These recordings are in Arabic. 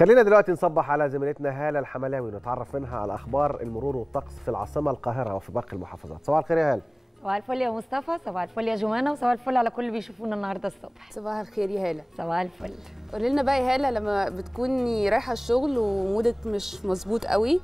خلينا دلوقتي نصبح على زميلتنا هالة الحملاوي نتعرف منها على أخبار المرور والطقس في العاصمة القاهرة وفي باقي المحافظات. صباح الخير يا هالة. صباح الفل يا مصطفى صباح الفل يا جمانة وصباح الفل على كل اللي بيشوفونا النهارده الصبح. صباح الخير يا هالة. صباح الفل. قولي لنا بقى يا هالة لما بتكوني رايحة الشغل ومودك مش مظبوط قوي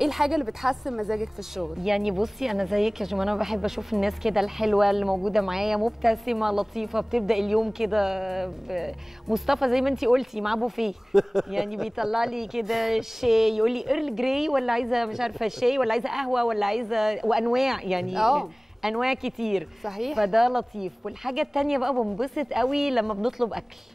إيه الحاجة اللي بتحسن مزاجك في الشغل؟ يعني بصي أنا زيك يا جمانة بحب أشوف الناس كده الحلوة اللي موجودة معايا مبتسمة لطيفة بتبدأ اليوم كده ب- مصطفى زي ما انت قلتي معاه بوفيه. يعني بيطلع لي كده شاي يقول لي ايرل جراي ولا عايزة مش عارفة شاي ولا عايزة قهوة ولا عايزة وأنواع يعني آه. أنواع كتير. صحيح. فده لطيف. والحاجة التانية بقى بنبسط قوي لما بنطلب أكل.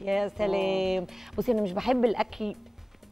يا سلام. بصي أنا مش بحب الأكل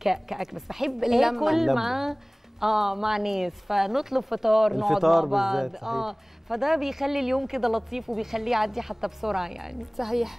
ك... كأكل بس بحب. آكل. مع آه مع ناس. فنطلب فطار نقعد مع بعض. بالذات، صحيح. آه فده بيخلي اليوم كده لطيف وبيخليه يعدي حتى بسرعة يعني. صحيح.